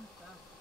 I'm done.